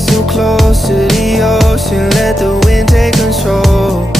so close to the ocean, let the wind take control.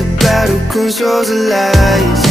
About who controls the lights.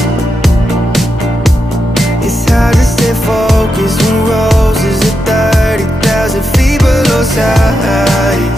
It's hard to stay focused when roses are 30,000 feet below sight.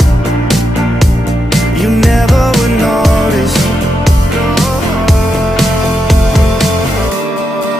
You never would notice.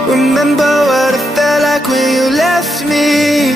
Remember what it felt like when you left me.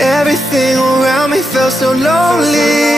Everything around me felt so lonely.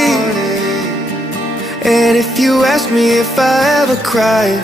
And if you ask me if I ever cried,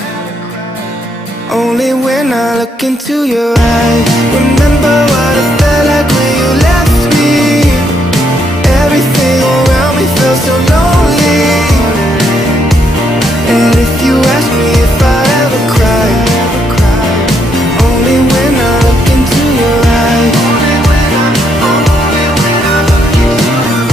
only when I look into your eyes. Remember what it felt like